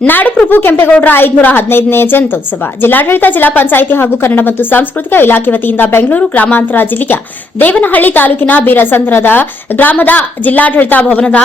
ನಾಡಪ್ರಭು ಕೆಂಪೇಗೌಡರ ಐದುನೂರ ಹದಿನೈದನೇ ಜಯಂತ್ಯೋತ್ಸವ ಜಿಲ್ಲಾಡಳಿತ, ಜಿಲ್ಲಾ ಪಂಚಾಯಿತಿ ಹಾಗೂ ಕನ್ನಡ ಮತ್ತು ಸಾಂಸ್ಕೃತಿಕ ಇಲಾಖೆ ವತಿಯಿಂದ ಬೆಂಗಳೂರು ಗ್ರಾಮಾಂತರ ಜಿಲ್ಲೆಯ ದೇವನಹಳ್ಳಿ ತಾಲೂಕಿನ ಬೀರಸಂದ್ರದ ಗ್ರಾಮದ ಜಿಲ್ಲಾಡಳಿತ ಭವನದ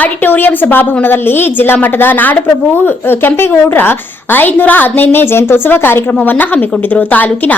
ಆಡಿಟೋರಿಯಂ ಸಭಾಭವನದಲ್ಲಿ ಜಿಲ್ಲಾ ಮಟ್ಟದ ನಾಡಪ್ರಭು, ಕೆಂಪೇಗೌಡರ ಐದುನೂರ ಹದಿನೈದನೇ ಜಯಂತ್ಯೋತ್ಸವ ಕಾರ್ಯಕ್ರಮವನ್ನು ಹಮ್ಮಿಕೊಂಡಿದ್ದರು. ತಾಲೂಕಿನ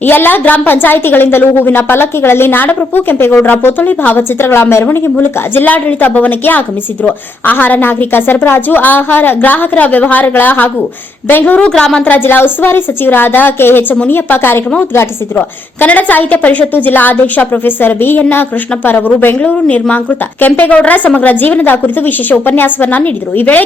ಎಲ್ಲ ಗ್ರಾಮ ಪಂಚಾಯಿತಿಗಳಿಂದಲೂ ಹೂವಿನ ಪಲ್ಲಕ್ಕಿಗಳಲ್ಲಿ ನಾಡಪ್ರಭು ಕೆಂಪೇಗೌಡರ ಪುತ್ಥಳಿ ಭಾವಚಿತ್ರಗಳ ಮೆರವಣಿಗೆ ಮೂಲಕ ಜಿಲ್ಲಾಡಳಿತ ಭವನಕ್ಕೆ ಆಗಮಿಸಿದ್ರು. ಆಹಾರ ನಾಗರಿಕ ಸರಬರಾಜು, ಆಹಾರ ಗ್ರಾಹಕರ ವ್ಯವಹಾರಗಳ ಹಾಗೂ ಬೆಂಗಳೂರು ಗ್ರಾಮಾಂತರ ಜಿಲ್ಲಾ ಉಸ್ತುವಾರಿ ಸಚಿವರಾದ ಕೆಎಚ್ ಮುನಿಯಪ್ಪ ಕಾರ್ಯಕ್ರಮ ಉದ್ಘಾಟಿಸಿದ್ರು. ಕನ್ನಡ ಸಾಹಿತ್ಯ ಪರಿಷತ್ತು ಜಿಲ್ಲಾ ಅಧ್ಯಕ್ಷ ಪ್ರೊಫೆಸರ್ ಬಿಎನ್ ಕೃಷ್ಣಪ್ಪರವರು ಬೆಂಗಳೂರು ನಿರ್ಮಾಂಕೃತ ಕೆಂಪೇಗೌಡರ ಸಮಗ್ರ ಜೀವನದ ಕುರಿತು ವಿಶೇಷ ಉಪನ್ಯಾಸವನ್ನ ನೀಡಿದರು. ಈ ವೇಳೆ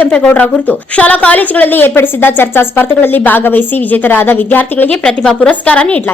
ಕೆಂಪೇಗೌಡರ ಕುರಿತು ಶಾಲಾ ಕಾಲೇಜುಗಳಲ್ಲಿ ಏರ್ಪಡಿಸಿದ್ದ ಚರ್ಚಾ ಸ್ಪರ್ಧೆಗಳಲ್ಲಿ ಭಾಗವಹಿಸಿ ವಿಜೇತರಾದ ವಿದ್ಯಾರ್ಥಿಗಳಿಗೆ ಪ್ರತಿಭಾ ಪುರಸ್ಕಾರ ನೀಡಲಾಯಿತು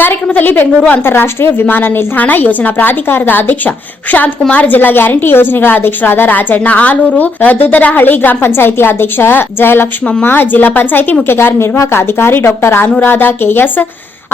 ಕಾರ್ಯಕ್ರಮದಲ್ಲಿ ಬೆಂಗಳೂರು ಅಂತಾರಾಷ್ಟೀಯ ವಿಮಾನ ನಿಲ್ದಾಣ ಯೋಜನಾ ಪ್ರಾಧಿಕಾರದ ಅಧ್ಯಕ್ಷ ಶಾಂತಕುಮಾರ್ ಜಿಲ್ಲಾ ಗ್ಯಾರಂಟಿ ಯೋಜನೆಗಳ ಅಧ್ಯಕ್ಷರಾದ ರಾಜಣ್ಣ ಆಲೂರು ದುದ್ದರಹಳ್ಳಿ ಗ್ರಾಮ ಪಂಚಾಯಿತಿ ಅಧ್ಯಕ್ಷ ಜಯಲಕ್ಷ್ಮಮ್ಮ, ಜಿಲ್ಲಾ ಪಂಚಾಯಿತಿ ಮುಖ್ಯ ಕಾರ್ಯನಿರ್ವಾಹಕ ಅಧಿಕಾರಿ ಡಾಕ್ಟರ್ ಅನುರಾಧ ಕೆಎಸ್,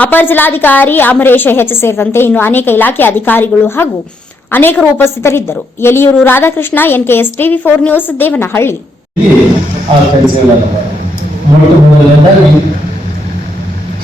ಅಪರ ಜಿಲ್ಲಾಧಿಕಾರಿ ಅಮರೇಶ್ ಹೆಚ್ ಸೇರಿದಂತೆ ಇನ್ನು ಅನೇಕ ಇಲಾಖೆ ಅಧಿಕಾರಿಗಳು ಹಾಗೂ ಅನೇಕರು ಉಪಸ್ಥಿತರಿದ್ದರು. Yeliyur Radhakrishna, NKS TV four news, Devanahalli.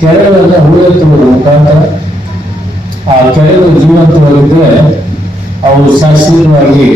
ಕೆರೆಗಳನ್ನು ಹೂಳೆತ್ತುವ ಮುಖಾಂತರ ಆ ಕೆರೆಗಳು ಜೀವಂತವಾಗಿದ್ದರೆ ಅವರು ಶಾಶ್ವತವಾಗಿ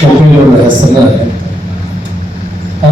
ಕೆಂಪೇಗೌಡರ ಹೆಸರನ್ನ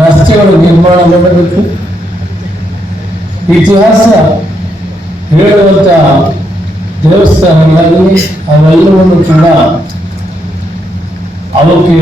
ರಸ್ತೆಗಳು ನಿರ್ಮಾಣ ಮಾಡಬೇಕು. ಇತಿಹಾಸ ಹೇಳುವಂತ ದೇವಸ್ಥಾನಗಳಲ್ಲಿ ಅವೆಲ್ಲವನ್ನು ಕೂಡ ಅವಕ್ಕೆ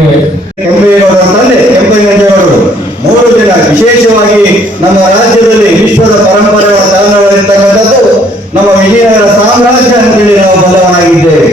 ಕೆಂಪೇಗೌಡರ ತಂದೆ ಕೆಂಪೇಗೌಡರು ಮೂರು ದಿನ ವಿಶೇಷವಾಗಿ ನಮ್ಮ ರಾಜ್ಯದಲ್ಲಿ ವಿಶ್ವದ ಪರಂಪರೆಗಳ ತಾಣಗಳಿರ್ತಕ್ಕಂಥದ್ದು ನಮ್ಮ ವಿಜಯನಗರ ಸಾಮ್ರಾಜ್ಯ ಅಂತೇಳಿ ನಾವು ಬಲವನಾಗಿದ್ದೇವೆ.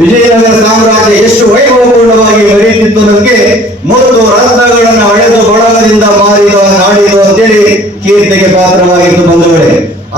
ವಿಜಯನಗರ ಸಾಮ್ರಾಜ್ಯ ಎಷ್ಟು ವೈಭವಪೂರ್ಣವಾಗಿ ಬೆಳೆಯುತ್ತಿತ್ತು ನಮಗೆ ಮೂರು ರತ್ನಗಳನ್ನು ಅಳೆದು ಬಳಗದಿಂದ ಮಾರಿದ ನಾಡಿದು ಅಂತೇಳಿ ಕೀರ್ತಿಗೆ ಪಾತ್ರವಾಗಿತ್ತು ಬಂಧುಗಳೇ.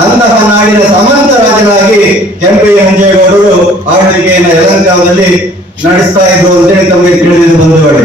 ಅಂತಹ ನಾಡಿನ ಸಮಂತ ರಾಜನಾಗಿ ಕೆಂಪೆ ಮಂಜೇಗೌಡರು ಆಳ್ವಿಕೆಯನ್ನು ಯಲಂಕಾದಲ್ಲಿ ನಡೆಸ್ತಾ ಇದ್ರು ಅಂತೇಳಿ ತಮಗೆ ತಿಳಿದಿದ್ದು ಬಂಧುಗಳೇ.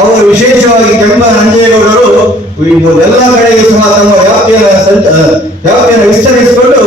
ಅವರು ವಿಶೇಷವಾಗಿ ಕೆಂಪ ನಂಜೇಗೌಡರು ಎಲ್ಲ ಕಡೆಗೂ ಸಹ ತಮ್ಮ ವ್ಯಾಪ್ತಿಯನ್ನು ವ್ಯಾಪ್ತಿಯನ್ನು ವಿಸ್ತರಿಸಿಕೊಂಡು,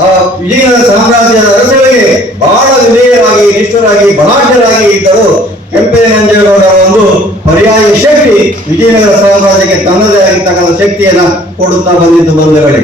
ಆ ವಿಜಯನಗರ ಸಾಮ್ರಾಜ್ಯದ ಅರಸರಿಗೆ ಬಹಳ ವಿಧೇಯರಾಗಿ, ನಿಷ್ಠರಾಗಿ, ಬಲಾಢ್ಯರಾಗಿ ಇದ್ದರು. ಕೆಂಪೆ ನಂಜೇಗೌಡರ ಒಂದು ಪರ್ಯಾಯ ಶಕ್ತಿ ವಿಜಯನಗರ ಸಾಮ್ರಾಜ್ಯಕ್ಕೆ ತನ್ನದೇ ಆಗಿರ್ತಕ್ಕಂಥ ಶಕ್ತಿಯನ್ನ ಕೊಡುತ್ತಾ ಬಂದಿದ್ದು ಬಂಧುಗಳೇ.